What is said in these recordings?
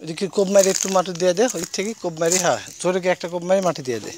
ওইদিকে কোপ মারি একটু মাটি দিয়ে দে ওই থেকে কোপ মারি হ্যাঁ জোরে কি একটা কোপ মারি মাটি দিয়ে দে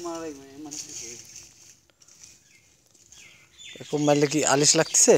কোপ মারলে কি আলিশ লাগতেছে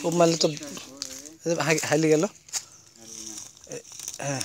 কোপ মারলে তো এই যে হাই- হাইলি গেল এ- হ্যাঁ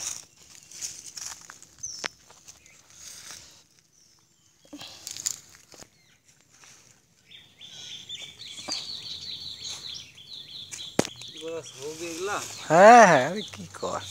হ্যাঁ হ্যাঁ আরে কি কর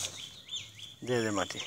দিয়ে দে মাটি।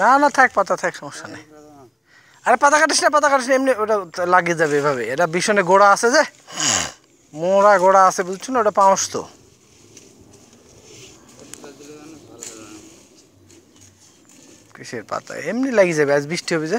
না না থাক পাতা থাক সমস্যা নেই। আরে পাতা কাটিস না পাতা কাটিস না এমনি ওটা লাগিয়ে যাবে এভাবে। এটা ভীষণে গোড়া আছে যে। মোড়া গোড়া আছে বুঝছ না? ওটা পাউস তো। কিসের পাতা? এমনি লাগিয়ে যাবে আজ বৃষ্টি হবে যে।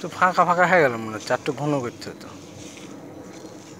তো ফাঁকা ফাঁকা হয়ে গেল মনে হচ্ছে একটু ঘন করতে হতো।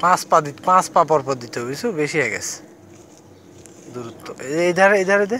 পাঁচ পা দিতে পাঁচ পা পর পর দিতে হবে বেশি হয়ে গেছে। দূরত্ব। এই ধারে এই ধারে দে।